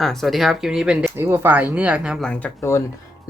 อะสวัสดีครับคลิปนี้เป็นนิโคไฟเนือกนะครับ หลังจากโดน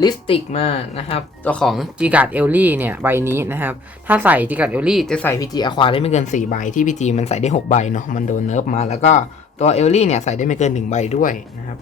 ลิสติกมานะครับ ตัวของ g ีการ์ดเอลลี่เนี่ยใบนี้นะครับ ถ้าใส่ g ีการ์ดเอลลี่จะใส่ PG อควาได้ไม่เกิน 4 ใบ ที่ PG มันใส่ได้ 6 ใบเนาะมันโดนเนิร์ฟมา แล้วก็ตัวเอลลี่เนี่ยใส่ได้ไม่เกิน 1 ใบด้วยนะครับ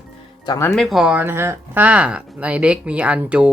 จากนั้นไม่พอนะฮะถ้าในเด็กมีอันจู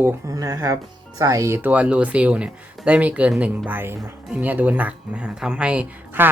นะครับ ใส่ตัวลูซิลเนี่ย ได้ไม่เกิน1ใบเนาะอันนี้โดนหนักนะฮะทำให้ค่า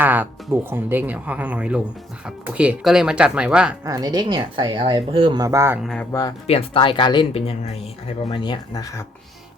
บุกของเด็กเนี่ยค่อนข้างน้อยลงนะครับโอเค ก็เลยมาจัดใหม่ว่าอ่าในเด็กเนี่ยใส่อะไรเพิ่มมาบ้างนะครับว่าเปลี่ยนสไตล์การเล่นเป็นยังไงอะไรประมาณนี้นะครับ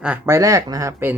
อะใบแรกนะครับเป็น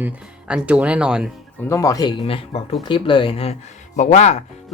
อันจูแน่นอน ผมต้องบอกเทคอีกไหมบอกทุกคลิปเลยนะฮะบอกว่า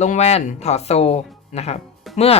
ลงแว่นถอดโซนะครับเมื่อ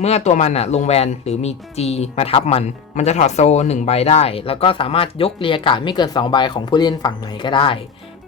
เมื่อตัวมันอะลงแวนหรือมี G มาทับมัน มันจะถอดโซ1ใบได้ แล้วก็สามารถยกเรียกการ์ดไม่เกิน 2 ใบของผู้เล่นฝั่งไหนก็ได้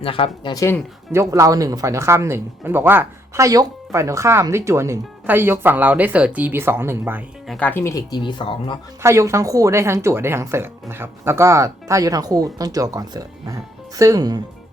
นะครับ อย่างเช่น ยกเรา 1 ฝ่ายตรงข้าม 1 มันบอกว่าถ้ายกฝ่ายตรงข้ามได้จั่ว1ถ้ายกฝั่งเราได้เสิร์ช GB 2 1ใบนะการที่มีเทค GB 2เนาะถ้ายกทั้งคู่ได้ทั้งจั่วได้ทั้งเสิร์ชนะครับแล้วก็ถ้ายกทั้งคู่ต้องจั่วก่อนเสิร์ชนะฮะซึ่ง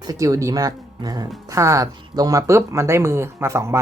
สกิลดีมากนะฮะถ้าลงมาปุ๊บมันได้มือมา 2 ใบ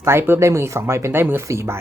สไตล์ปุ๊บได้มืออีกสองใบเป็นได้มือ4ใบ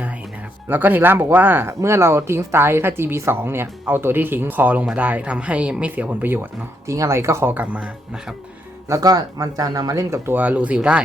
ง่ายๆนะครับ แล้วก็เทล่ามบอกว่าเมื่อเราทิ้งสไตล์ถ้า GB 2 เนี่ยเอาตัวที่ทิ้งคอลงมาได้ทำให้ไม่เสียผลประโยชน์เนาะทิ้งอะไรก็คอกลับมานะครับ แล้วก็มันจะนำมาเล่นกับตัวลูซิลได้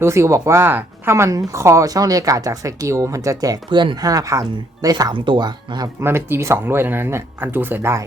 ลูซิลบอกว่าถ้ามันคอช่องเรียการ์ดจากสกิล มันจะแจกเพื่อน 5,000 ได้ 3 ตัวนะครับ มันเป็น GB 2 ด้วยดังนั้นเนี่ยอันจูเสิร์ชได้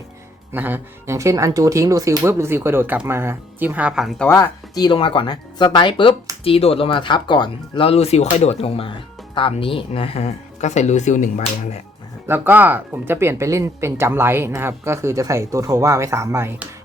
นะฮะอย่างเช่นอันจูทิ้งลูซิลปุ๊บลูซิลกระโดดกลับมาจิ้ม5,000 แต่ว่า G ลงมาก่อนนะ สไตล์ปุ๊บ G โดดลงมาทับก่อน แล้วลูซิลค่อยโดดลงมา ตามนี้นะฮะ ก็ใส่ลูซิลหนึ่งใบนั่นแหละแล้วก็ผมจะเปลี่ยนไปเล่นเป็นจัมไลท์นะครับ ก็คือจะใส่ตัวโทว่าไว้3ใบ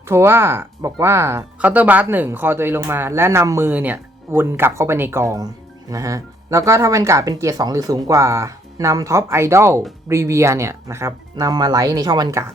โทว่าบอกว่าเคาน์เตอร์บาร์หนึ่งคอตัวเองลงมา และนำมือเนี่ยวนกลับเข้าไปในกองนะฮะ แล้วก็ถ้าแวนกาดเป็นเกียร์ 2 หรือสูงกว่านำท็อปไอดอลรีเวียเนี่ยนะครับนำมาไลท์ในช่องแวนการ์ด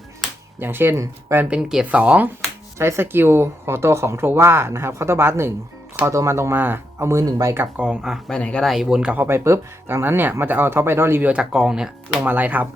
อย่างเช่นแวนเป็นเกียร์2 ใช้สกิลของตัวของโทว่านะครับคาน์เตอร์บาร์หนึ่งคอตัวมันลงมา เอามือหนึ่งใบกลับกอง อะใบไหนก็ได้ วนกลับเข้าไปปุ๊บ จากนั้นเนี่ย มันจะเอาท็อปไอดอลรีเวียจากกองเนี่ย ลงมาไล่ทับ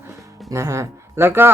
นะฮะ แล้วก็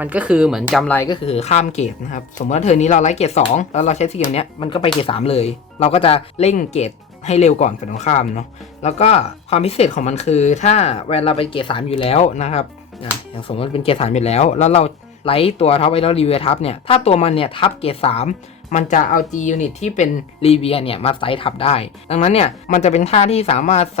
มันก็คือเหมือนจำไรก็คือข้ามเกรดนะครับ สมมติว่าเทอร์นี้เราไล่เกรด2แล้วเราใช้สกิลเนี้ย มันก็ไปเกรด3เลย เราก็จะเร่งเกรดให้เร็วก่อนฝ่ายตรงข้ามเนาะ แล้วก็ความพิเศษของมันคือ ถ้าแวนเราเป็นเกรด3อยู่แล้วนะครับอะอย่างสมมติเป็นเกรด3อยู่แล้ว แล้วเรา ไล่ตัวท็อปไอดอลรีเวียทับเนี่ย ถ้าตัวมันเนี่ยทับเกรด3มันจะเอา G unit ที่เป็นรีเวียเนี่ยมาสไตล์ทับได้ ดังนั้นเนี่ยมันจะเป็นท่าที่สามารถส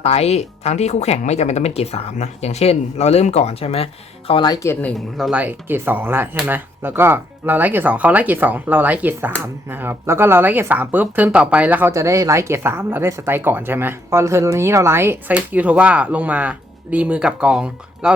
ไตล์ทั้งที่คู่แข่งไม่จำเป็นต้องเป็นเกรด3นะ อย่างเช่น เราเริ่มก่อนใช่ไหมเขาไลท์เกรดหนึ่งเราไลท์เกรดสองละใช่ไหมแล้วก็เราไลท์เกรดสองเขาไลท์เกรดสองเราไลท์เกรดสามนะครับ แล้วก็เราไลท์เกรดสามปุ๊บเทิร์นต่อไปแล้วเขาจะได้ไลท์เกรดสามเราได้สไตล์ก่อนใช่ไหมพอเทิร์นนี้เราไลท์ไซส์คิวโทว่าลงมารีมือกับกองแล้ว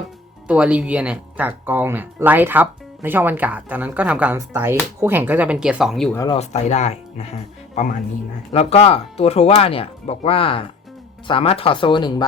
ตัวรีเวียเนี่ยจากกองเนี่ยไลท์ทับ ในช่องวันกาดจากนั้นก็ทำการสไตล์คู่แข่งก็จะเป็นเกรดสองอยู่แล้วเราสไตล์ได้นะฮะประมาณนี้นะแล้วก็ตัวโทว่าเนี่ยบอกว่าสามารถถอดโซ่หนึ่งใบ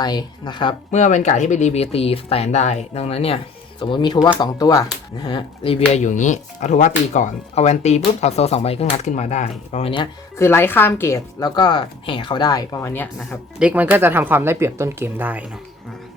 นะครับ เมื่อเป็นกาดที่เป็นรีเวียตีสแตนได้ ดังนั้นเนี่ย สมมติมีโทว่าสองตัวนะฮะรีเวียอยู่งนี้ เอาโทว่าตีก่อน เอาแวนตีปุ๊บถอดโซ่สองใบก็งัดขึ้นมาได้ ประมาณนี้คือไล่ข้ามเกตแล้วก็แห่เขาได้ประมาณนี้นะครับ เด็กมันก็จะทำความได้เปรียบต้นเกมได้เนาะ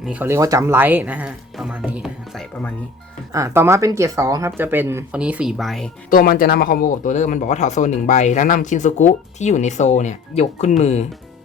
นี่เขาเรียกว่าจำไลท์นะฮะ ประมาณนี้นะใส่ประมาณนี้ อ่า ต่อมาเป็นเกียร์สองครับ จะเป็นคนนี้4ใบ ตัวมันจะนำมาคอมโบกับตัวเดิมมันบอกว่าถอดโซนหนึ่งใบ แล้วนำชินซุกุที่อยู่ในโซเนี่ย ยกขึ้นมือ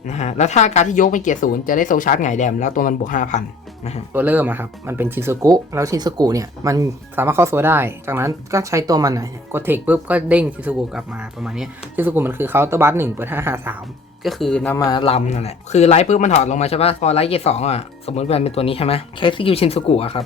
นะฮะ แล้วถ้าการที่ยกเป็นเกียร์ศูนย์จะได้โซชาร์จไงแดม แล้วตัวมันบวก5,000นะฮะ ตัวเริ่มอะครับ มันเป็นชินซุกุ แล้วชินซุกุเนี่ย มันสามารถเข้าโซได้ จากนั้นก็ใช้ตัวมันนะกดเทคปุ๊บก็เด้งชินซุกุกลับมาประมาณนี้ชินซุกุมันคือเคาน์เตอร์บัสหนึ่งเปิดห้าห้าสาม ก็คือนำมาลำนั่นแหละคือไลท์ปุ๊บมันถอดลงมาใช่ปะพอไลท์เกรดสองอะสมมติมันเป็นตัวนี้ใช่ไหมใช้สกิลชินสุกุอะครับ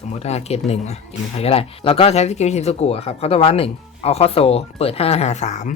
สมมติว่าเกรดหนึ่งอะเกรดหนึ่งใครก็ได้ แล้วก็ใช้สกิลชินสุกุอะครับเขาจะวัดหนึ่งเอาข้อโซเปิดห้าหาสาม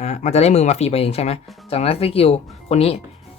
นะมันจะได้มือมาฟรีไปหนึ่งใช่ไหมจากนั้นสกิลคนนี้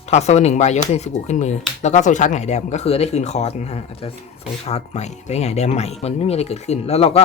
ถอดโซหนึ่งใบยกชินสุกุขึ้นมือ แล้วก็โซชาร์จไงแดมก็คือได้คืนคอร์สนะฮะอาจจะโซชาร์จใหม่ได้ไงแดมใหม่ มันไม่มีอะไรเกิดขึ้น แล้วเราก็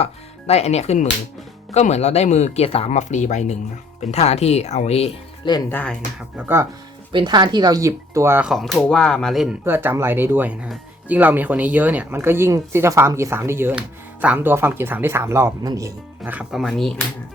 ได้อันเนี้ยขึ้นมือ ก็เหมือนเราได้มือเกียร์สามมาฟรีใบหนึ่งนะเป็นท่าที่เอาไว้เล่นได้นะครับ แล้วก็เป็นท่าที่เราหยิบตัวของโทว่ามาเล่นเพื่อจำไรได้ด้วยนะฮะยิ่งเรามีคนนี้เยอะเนี่ยมันก็ยิ่งที่จะฟาร์มเกี่สามได้เยอะสามตัวฟาร์มเกี่สามได้สามรอบนั่นเองนะครับประมาณนี้นะฮะ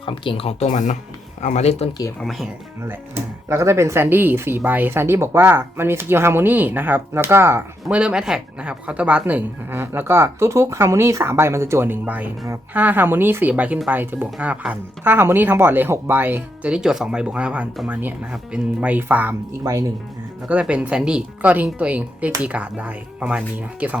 ความเก่งของตัวมันเนาะเอามาเล่นต้นเกมเอามาแห่นั่นแหละนะ แล้วก็จะเป็นแซนดี้สี่ใบแซนดี้บอกว่ามันมีสกิลฮาร์โมนีนะครับแล้วก็เมื่อเริ่มแอตแทกนะครับเคาน์เตอร์บัสหนึ่งนะฮะแล้วก็ทุกๆฮาร์โมนีสามใบมันจะโจวหนึ่งใบนะครับถ้าฮาร์โมนีสี่ใบขึ้นไปจะบวกห้าพันถ้าฮาร์โมนีทั้งบอร์ดเลยหกใบ จะได้โจทย์สองใบบวกห้าพันประมาณนี้นะครับเป็นใบฟาร์มอีกใบหนึ่งนะแล้วก็จะเป็นแซนดี้ก็ทิ้งตัวเองเรียกจีการ์ดได้ประมาณนี้นะเกรดสอ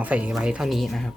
งใส่ไว้เท่านี้นะครับ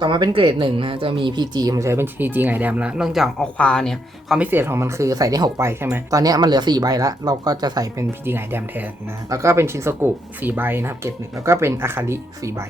ต่อมาเป็นเกรดหนึ่งนะจะมี PG ผมใช้เป็น PG ไงแดมแล้วนอกจากออควาเนี่ยความพิเศษของมันคือใส่ได้6ใบใช่ไหมตอนนี้มันเหลือ 4 ใบแล้ว เราก็จะใส่เป็น PG ไงแดมแทนนะแล้วก็เป็นชินสกุ4ใบนะครับเกรดหนึ่งแล้วก็เป็นอาคาริ4ใบ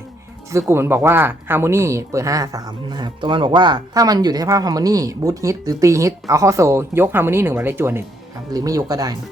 ชินสกุมันบอกว่าฮาร์โมนีเปิด 5 3 นะครับ ตัวมันบอกว่าถ้ามันอยู่ในสภาพฮาร์โมนีบูทฮิตหรือตีฮิตเอาข้าโซ ยกฮาร์โมนีหนึ่งไว้ได้จั่วหนึ่งครับหรือไม่ยกก็ได้นะ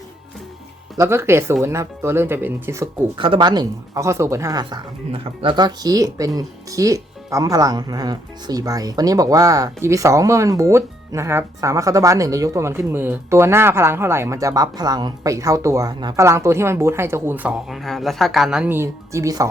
แล้วก็เกรดศูนย์นะครับ ตัวเริ่มจะเป็นชินสกุคาร์ตบัสหนึ่งเอาข้าโซเปิด 5 3 นะครับ แล้วก็คีเป็นคี ปั๊มพลังนะฮะสี่ใบ วันนี้บอกว่า g p 2เมื่อมันบูทนะครับสามารถเคาน์เตอร์บัสหนึ่งแล้ยกตัวมันขึ้นมือ ตัวหน้าพลังเท่าไหร่มันจะบัฟพลังไปอีกเท่าตัวนะพลังตัวที่มันบูทให้จะคูณ2นะฮะแล้วถ้าการนั้นมี GB2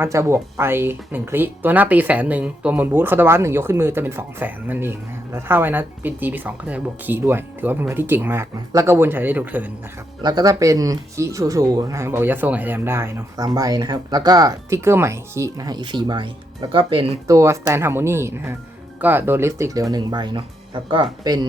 มันจะบวกไป 1 คลิตัวหน้าตีแสนหนึ่งตัวบนบูทคาตอร์บัสหนึ่งยกขึ้นมือจะเป็น2 0 0แสนนั่นเองนะแล้วถ้าไว้นั้นเป็น GB2 ก็จะบวกคีด้วย ถือว่าเป็นไว้ที่เก่งมากนะแล้วก็วนใช้ได้ทุกเทินนะครับแล้วก็จะเป็นคีชูชูนะฮะบอกยัดโซงไหนแดมได้เนาะสามใบนะครับแล้วก็ทิกเกอร์ใหม่คีนะฮะอีกสี่ใบแล้วก็เป็นตัว Stand Harmony นะฮะก็โดนลิสติกเหลือหนึ่งใบเนาะแล้วก็เป็น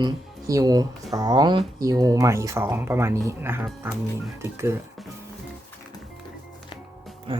ฮิวสองฮิวใหม่สองประมาณนี้นะครับตามนี้ติ๊กเกอร์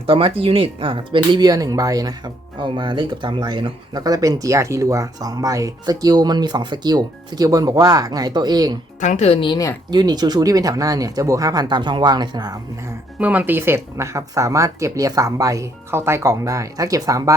ต่อมา G Unit อ่าจะเป็นรีเวียหนึ่งใบนะครับ เอามาเล่นกับจำไรเนาะ แล้วก็จะเป็น GR ทีรัวสองใบ สกิลมันมี 2 สกิล สกิลบนบอกว่าไงตัวเอง ทั้งเทิร์นนี้เนี่ยยูนิตชูๆที่เป็นแถวหน้าเนี่ยจะบวก 5,000 ตามช่องว่างในสนามนะฮะ เมื่อมันตีเสร็จนะครับสามารถเก็บเรีย3ใบเข้าใต้กล่องได้ ถ้าเก็บ 3 ใบ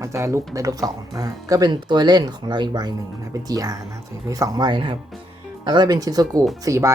มันจะลุกได้ลบสองนะฮะ ก็เป็นตัวเล่นของเราอีกใบหนึ่งนะเป็น GR นะครับมีสองใบนะครับ แล้วก็จะเป็นชินสกุ4ใบ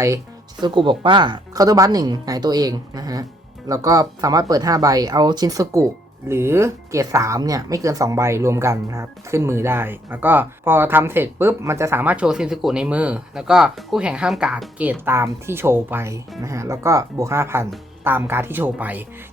ชินสกุบอกว่าเคาน์เตอร์บัสหนึ่งหงตัวเองนะฮะ แล้วก็สามารถเปิด 5 ใบ เอาชินสกุ หรือเกรด3เนี่ย ไม่เกิน 2 ใบรวมกันนะครับ ขึ้นมือได้ แล้วก็พอทำเสร็จปุ๊บ มันจะสามารถโชว์ชินสกุในมือ แล้วก็คู่แข่งห้ามกาดเกรดตามที่โชว์ไปนะฮะ แล้วก็บวก 5,000ตามการที่โชว์ไป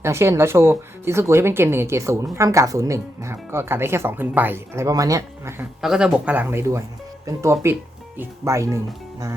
อย่างเช่นเราโชว์ชินสกุที่เป็นเกรดหนึ่งเกรดศูนย์ห้ามกาดศูนย์หนึ่งนะครับ ก็กาดได้แค่ 2 ขึ้นไปอะไรประมาณเนี้ยนะฮะ แล้วก็จะบวกพลังได้ด้วย เป็นตัวปิดอีกใบหนึ่งนะ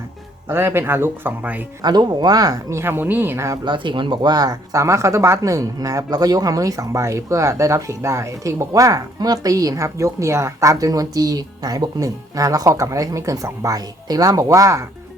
แล้วก็จะเป็นอารุกสองใบอารุกบอกว่ามีฮาร์โมนีนะครับ แล้วเทคมันบอกว่าสามารถเคาน์เตอร์บัสหนึ่งนะครับแล้วก็ยกฮาร์โมนีสองใบเพื่อได้รับเทคได้ เทคบอกว่าเมื่อตีนะครับยกเนียตามจำนวน G หงายบวกหนึ่งนะแล้วคอกลับมาได้ไม่เกิน 2 ใบ เทคล่างบอกว่า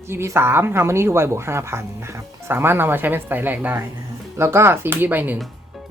GB 3 Harmony ทุกใบบวก5,000นะครับสามารถนำมาใช้เป็นสไตล์แรกได้นะฮะแล้วก็ CB ใบหนึ่ง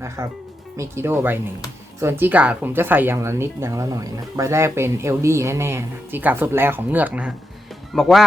นะครับเมกิโดใบหนึ่งส่วนจีการ์ดผมจะใส่อย่างละนิดอย่างละหน่อยนะใบแรกเป็นเอลดี้แน่ๆนะจีการ์ดสุดแรงของเงือกนะฮะบอกว่า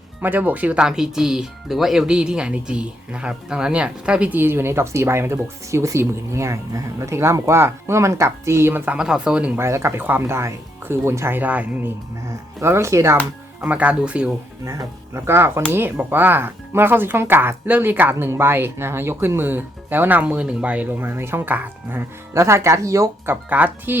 มันจะบวกชิลตาม PG หรือว่า LD ที่ไงใน G นะครับ ดังนั้นเนี่ย ถ้า PG อยู่ในดอก4ใบ มันจะบวกชิลไป4 0,000ง่ายๆนะฮะแล้วเทคล่าบอกว่าเมื่อมันกลับ G มันสามารถถอดโซ่หนึ่งใบแล้วกลับไปคว่ำได้ คือวนใช้ได้นั่นเองนะฮะ แล้วก็เคดำเอามาการดูซิลนะครับ แล้วก็คนนี้บอกว่าเมื่อเข้าสู่ช่องกาดเลือกรีการ์ดหนึ่งใบนะฮะยกขึ้นมือ แล้วนำมือหนึ่งใบลงมาในช่องกาดนะฮะแล้วถ้าการ์ดที่ยกกับการ์ดที่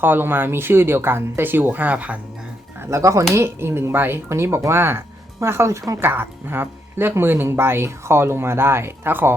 คอลงมามีชื่อเดียวกันจะชิลบวกห้าพันนะฮะแล้วก็คนนี้อีกหนึ่งใบ คนนี้บอกว่า เมื่อเข้าช่องกาดนะครับ เลือกมือหนึ่งใบคอลงมาได้ ถ้าคอ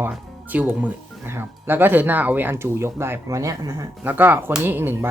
ชิวบวกหมื่นนะครับ แล้วก็เทิร์นหน้าเอาไว้อันจูยกได้ประมาณนี้นะฮะ แล้วก็คนนี้อีกหนึ่งใบ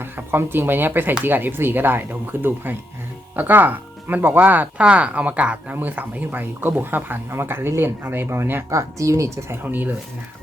นะครับ ความจริงใบนี้ไปใส่จีการ์ด F4 ก็ได้ เดี๋ยวผมขึ้นรูให้นะฮะแล้วก็มันบอกว่าถ้าเอามากาดนะมือสามใบขึ้นไปก็บวกห้าพันเอามากาดเล่นๆอะไรประมาณนี้ก็ G unit จะใส่เท่านี้เลยนะครับ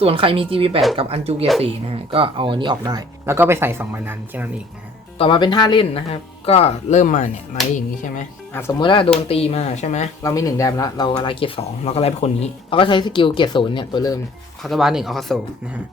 ส่วนใครมี GB8 กับอันจูเกียร์4นะฮะก็เอาอันนี้ออกได้ แล้วก็ไปใส่2ใบนั้นแค่นั้นเองนะ ต่อมาเป็นท่าเล่นนะครับ ก็เริ่มมาเนี่ยไลท์อย่างนี้ใช่ไหมอะสมมติว่าโดนตีมาใช่ไหมเรามีหนึ่งแดมแล้วเราไลท์เกียร์สองเราก็ไลท์เป็นคนนี้ เราก็ใช้สกิลเกียร์ศูนย์เนี่ยตัวเริ่มคาร์ตบาหนึ่งเอาคาโซนะฮะ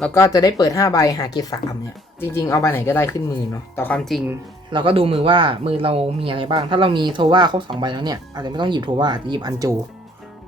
แล้วก็จะได้เปิด5ใบหาเกียร์สามเนี่ยจริงๆเอาใบไหนก็ได้ขึ้นมือเนาะแต่ความจริง เราก็ดูมือว่ามือเรามีอะไรบ้าง ถ้าเรามีโทว่าครบสองใบแล้วเนี่ยอาจจะไม่ต้องหยิบโทว่าอาจจะหยิบอันจู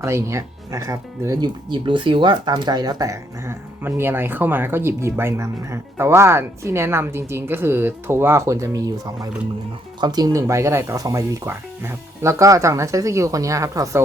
อะไรอย่างเงี้ย นะครับหรือหยิบหยิบลูซิลก็ตามใจแล้วแต่นะฮะมันมีอะไรเข้ามาก็หยิบหยิบใบนั้นนะฮะแต่ว่าที่แนะนำจริง ๆ ก็คือโทว่าควรจะมีอยู่ 2 ใบบนมือเนาะความจริง 1 ใบก็ได้แต่ว่าสองใบดีกว่านะครับแล้วก็จากนั้นใช้สกิลคนนี้ครับถอดโซ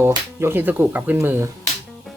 ยกชิสกุกลับขึ้นมือ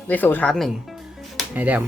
ได้โซชาร์จหนึ่งไอแดม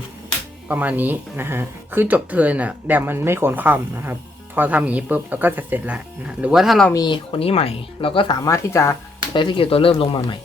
ประมาณนี้นะฮะคือจบเทิร์นอะแดมมันไม่โควรคว่ำนะครับพอทำอย่างนี้ปุ๊บเราก็จะเสร็จแล้วนะฮะหรือว่าถ้าเรามีคนนี้ใหม่ เราก็สามารถที่จะใช้สกิลตัวเริ่มลงมาใหม่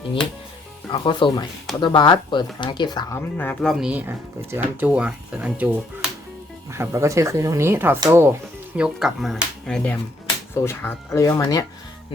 อย่างนี้ เอาเข้าโซใหม่คอร์ตบาร์เปิดหาเกรดสามนะครับรอบนี้อะเปิดเจออันจูอะเปิดอันจูนะครับแล้วก็ใช้คืนตรงนี้ถอดโซ่ยกกลับมาไงแดมโซชาร์ตอะไรประมาณนี้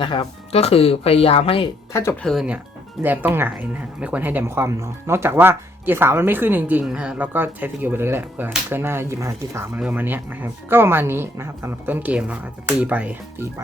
นะครับ ก็คือพยายามให้ถ้าจบเทินเนี่ยแดมต้องหงายนะฮะไม่ควรให้แดมคว่ำเนาะนอกจากว่าเกียร์สามมันไม่ขึ้นจริงๆนะฮะแล้วก็ใช้สกิลไปเลยก็ได้เพื่อเพื่อหน้าหยิบมาหาเกียร์สามอะไรประมาณนี้นะครับก็ประมาณนี้นะครับสำหรับต้นเกมเนาะอาจจะตีไปตีไป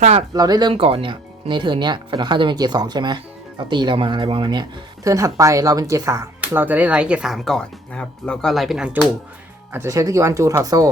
ถ้าเราได้เริ่มก่อนเนี่ยในเทิร์นเนี้ยฝ่ายตรงข้ามจะเป็นเกียร์สองใช่ไหม เขาตีเรามาอะไรประมาณนี้เทิร์นถัดไปเราเป็นเกียร์สามเราจะได้ไลท์เกียร์สามก่อนนะครับแล้วก็ไลท์เป็นอันจู อาจจะใช้สกิลอันจูถอดโซ่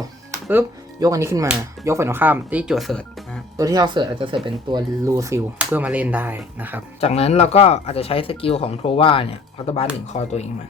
ปุ๊บยกอันนี้ขึ้นมายกฝ่ายตรงข้ามที่จั่วเสิร์ตนะตัวที่เราเสิร์ตอาจจะเสิร์ตเป็นตัวลูซิลเพื่อมาเล่นได้นะครับจากนั้นเราก็อาจจะใช้สกิลของโทวาเนี่ยคอตบาร์หนึ่งคอตัวเองมา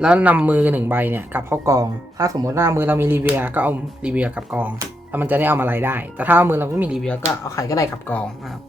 แล้วนำมือหนึ่งใบเนี่ยกลับเข้ากอง ถ้าสมมติหน้ามือเรามีรีเวียก็เอารีเวียกับกองแล้วมันจะได้เอามาอะไรได้ แต่ถ้ามือเราไม่มีรีเวียก็เอาใครก็ได้กับกองนะครับ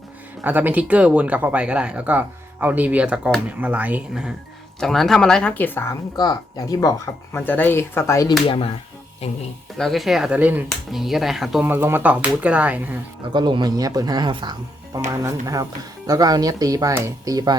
อาจจะเป็นทิกเกอร์วนกลับเข้าไปก็ได้ แล้วก็ เอารีเวียจากกองเนี่ยมาไลท์นะฮะ จากนั้นถ้ามาไลท์ทับเกรดสามก็อย่างที่บอกครับ มันจะได้สไตล์รีเวียมาอย่างนี้ แล้วก็แค่อาจจะเล่นอย่างนี้ก็ได้ หาตัวมาลงมาต่อบูทก็ได้นะฮะ แล้วก็ลงมาอย่างเงี้ยเปิดห้าห้าสามประมาณนั้นนะครับ แล้วก็เอาเนี้ยตีไป ตีไป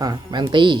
อ่าแมนตี้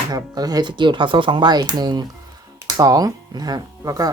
นะครับ แล้วก็ใช้สกิลทอสโซสองใบหนึ่งสองนะฮะ แล้วก็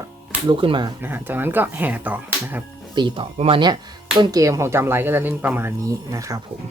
ลุกขึ้นมานะฮะ จากนั้นก็แห่ต่อนะครับ ตีต่อประมาณเนี้ย ต้นเกมของจำไรก็จะเล่นประมาณนี้นะครับผม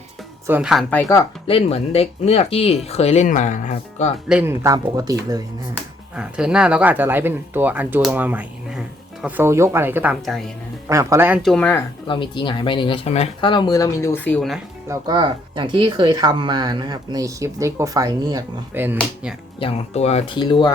ส่วนผ่านไปก็เล่นเหมือนเด็กเนือกที่เคยเล่นมานะครับ ก็เล่นตามปกติเลยนะฮะอ่าเทิร์นหน้าเราก็อาจจะไลฟ์เป็นตัวอันจูลงมาใหม่นะฮะทอโซยกอะไรก็ตามใจนะฮะอ่าพอไล่อันจูมา เรามีจีหงายใบหนึ่งแล้วใช่ไหม ถ้าเรามือเรามีลูซิลนะ เราก็อย่างที่เคยทำมานะครับ ในคลิปเด็กโปรไฟล์เงือกเป็นเนี่ยอย่างตัวทีรัว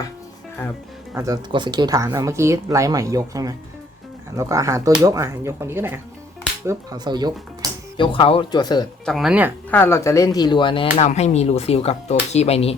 ครับอาจจะกดสกิลฐานอะเมื่อกี้ไลฟ์ใหม่ยกใช่ไหมอะแล้วก็หาตัวยกอะยกคนนี้ก็ได้ปึ๊บเขอโซยก ยกเขาจวดเสิร์ตจากนั้นเนี่ย ถ้าเราจะเล่นทีรัวแนะนำให้มีลูซิลกับตัวคีใบนี้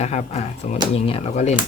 นะครับ อ่า สมมติอย่างเงี้ยเราก็เล่น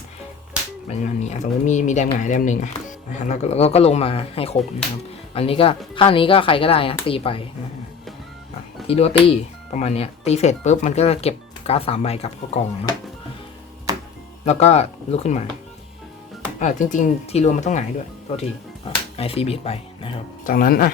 ใบนี้สมมติมีมีแดมหงายแดมหนึ่งอะนะแล้วก็แล้วก็ลงมาให้ครบนะครับ อันนี้ก็ข้างนี้ก็ใครก็ได้นะตีไปนะฮะอะทีรัวตีประมาณเนี้ยตีเสร็จปุ๊บมันก็จะเก็บการ์ดสามใบกับกล่องเนาะแล้วก็ลุกขึ้นมาอ่าจริง ๆ ทีรัวมันต้องหงายด้วยตัวทีไอซีบีดไปนะครับ จากนั้นอะ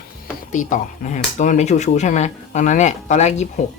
ตีต่อนะครับตัวมันเป็นชูชูใช่ไหมตอนนั้นเนี่ยตอนแรกยี่สิบหก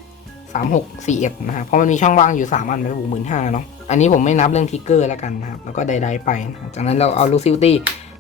สามหกสี่เอ็ดนะครับเพราะมันมีช่องว่างอยู่สามอันเป็นบวกหมื่นห้าเนาะอันนี้ผมไม่นับเรื่องทิกเกอร์แล้วกันนะครับแล้วก็ไดๆไปนะจากนั้นเราเอาลูซิลตี้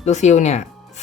ลูซิลเนี่ย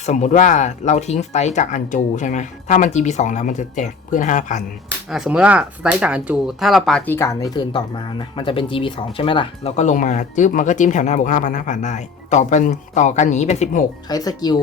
สมมุติว่าเราทิ้งสไตล์จากอันจูใช่ไหมถ้ามัน GB2 แล้วมันจะแจกเพื่อน 5,000อะสมมติว่าสไตล์จากอันจู ถ้าเราปาจีการในเทิร์นต่อมานะมันจะเป็น GB2 ใช่ไหมล่ะ เราก็ลงมาจึ๊บมันก็จิ้มแถวหน้าบวก5,000 5,000 ได้ ต่อเป็นต่อกันหนีเป็น 16 ใช้สกิล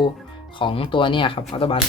ของตัวเนี่ยครับอัตบัต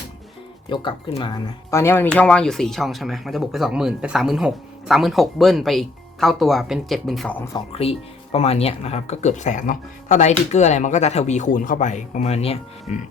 ยกกลับขึ้นมานะ ตอนนี้มันมีช่องว่างอยู่ 4 ช่องใช่ไหมมันจะบวกไป 20,000 เป็น 36 36 เบิ้ลไปอีกเท่าตัวเป็น 7 2 0 0 2ครีประมาณนี้นะครับ ก็เกือบแสนเนาะ ถ้าได้ทิกเกอร์อะไรมันก็จะทวีคูณเข้าไปประมาณนี้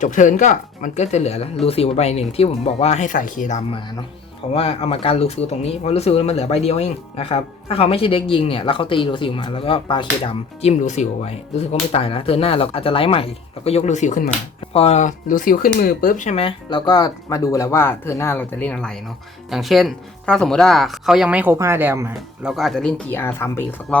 จบเทิร์นก็มันก็จะเหลือลูซิลใบหนึ่งที่ผมบอกว่าให้ใส่เคดำมาเนาะ เพราะว่าเอามาการลูซิลตรงนี้เพราะลูซิลมันเหลือใบเดียวเองนะครับถ้าเขาไม่ใช่เด็กยิงเนี่ยแล้วเขาตีลูซิลมาแล้วก็ปาเคดำจิ้มลูซิลเอาไว้ลูซิลก็ไม่ตายนะเทิร์หน้าเราอาจจะไล่ใหม่แล้วก็ยกลูซิลขึ้นมา พอลูซิลขึ้นมือปุ๊บใช่ไหมเราก็มาดูแล้วว่าเทิร์หน้าเราจะเล่นอะไรเนาะอย่างเช่น ถ้าสมมติว่าเขายังไม่ครบ5แดมอะเราก็อาจจะเล่น GR ซ้ำไปอีกสักรอ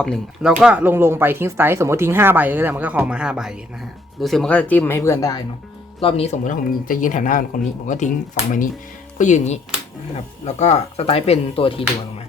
บหนึ่งเราก็ลงลงไปทิ้งสไตล์สมมติทิ้ง5ใบก็ได้มันก็คอมา5ใบนะฮะดูซิลมันก็จะจิ้มให้เพื่อนได้เนาะรอบนี้สมมติว่าผมจะยืนแถวหน้าคนนี้ผมก็ทิ้ง2ใบนี้ ก็ยืนอย่างนี้นะครับ แล้วก็สไตล์เป็นตัวทีดวลงมา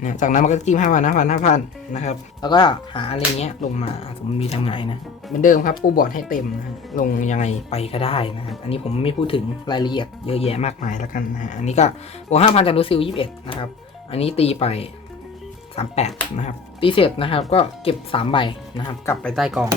เนี่ยจากนั้นมันก็จิ้มห้าพันห้าพันห้าพันนะครับ แล้วก็หาอะไรเงี้ยลงมาสมมติมีทางไหนะ เหมือนเดิมครับปูบอร์ดให้เต็มนะลงยังไงไปก็ได้นะครับ อันนี้ผมไม่พูดถึงรายละเอียดเยอะแยะมากมายแล้วกันนะฮะ อันนี้ก็บวกห้าพันจากลูซิลยี่สิบเอ็ดนะครับ อันนี้ตีไปสามแปดนะครับ ตีเสร็จนะครับ ก็เก็บสามใบนะครับ กลับไปใต้กอง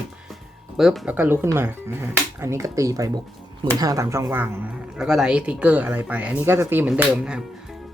ปุ๊บ แล้วก็ลุกขึ้นมานะฮะ อันนี้ก็ตีไปบวก หมื่นห้าตามช่องว่างนะแล้วก็ไลท์ทิกเกอร์อะไรไป อันนี้ก็จะตีเหมือนเดิมนะครับ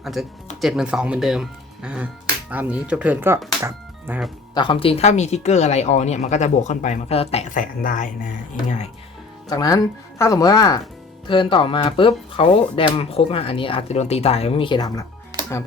อาจจะเจ็ดหมื่นสองเหมือนเดิมนะฮะตามนี้จบเทิร์นก็กลับนะครับแต่ความจริงถ้ามีทิกเกอร์อะไรออเนี่ยมันก็จะบวกขึ้นไปมันก็จะแตะแสนได้นะง่ายๆจากนั้นถ้าสมมติว่าเทิร์นต่อมาปุ๊บเขาแดมครบฮะอันนี้อาจจะโดนตีตายไม่มีเคดำละครับ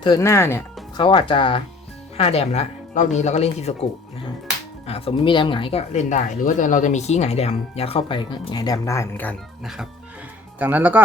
เทิร์นหน้าเนี่ยเขาอาจจะ5แดมละรอบนี้เราก็เล่นทีสกุนะฮะ อ่าสมมติมีแดมหงายก็เล่นได้ หรือว่าเราจะมีขี้หงายแดมยัดเข้าไปก็หงายแดมได้เหมือนกันนะครับ จากนั้นแล้วก็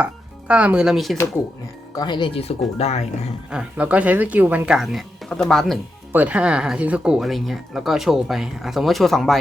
ถ้ามือเรามีชินสกุเนี่ยก็ให้เล่นชินสกุได้นะฮะอะเราก็ใช้สกิลบันการ์ดเนี่ยคอตบัสหนึ่งเปิดห้าหาชินสกุอะไรเงี้ยแล้วก็โชว์ไปอะสมมติว่าโชว์สองใบ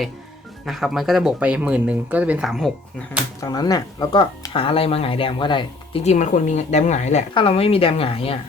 นะครับมันก็จะบวกไปหมื่นหนึ่งก็จะเป็นสามหกนะฮะจากนั้นเนี่ยเราก็หาอะไรมาหงายแดมก็ได้ จริงๆ มันควรมีแดมหงายแหละ ถ้าเราไม่มีแดมหงายอะ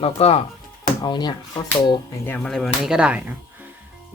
เราก็เอาเนี่ยเข้าโซหงายแดมอะไรแบบนี้ก็ได้นะ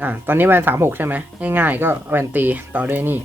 อะตอนนี้แวนสามหกใช่ไหมง่ายๆ ก็แวนตีต่อด้วยนี่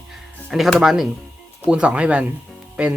อันนี้คอตบัสหนึ่งคูณสองให้แวนเป็น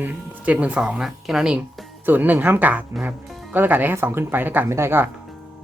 เจ็ดหมื่นสองละแค่นั้นเองศูนย์หนึ่งห้ามกาดนะครับ ก็จะกาดได้แค่สองขึ้นไป ถ้ากาดไม่ได้ก็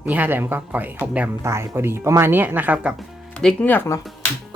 มีห้าแดมก็ปล่อยหกแดมตายพอดีประมาณนี้นะครับกับเด็กเงือกเนาะ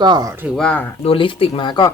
ก็ถือว่าโดนลิสติกมาก็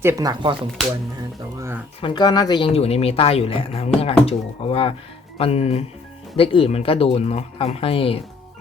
เจ็บหนักพอสมควรนะฮะแต่ว่ามันก็น่าจะยังอยู่ในเมตาอยู่แหละนะเงือกอันจู เพราะว่ามันเด็กอื่นมันก็โดนเนาะทำให้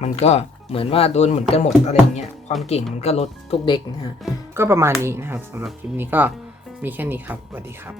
มันก็ เหมือนว่าโดนเหมือนกันหมดอะไรเงี้ยความเก่งมันก็ลดทุกเด็กนะฮะก็ประมาณนี้นะครับสำหรับคลิปนี้ก็มีแค่นี้ครับสวัสดีครับ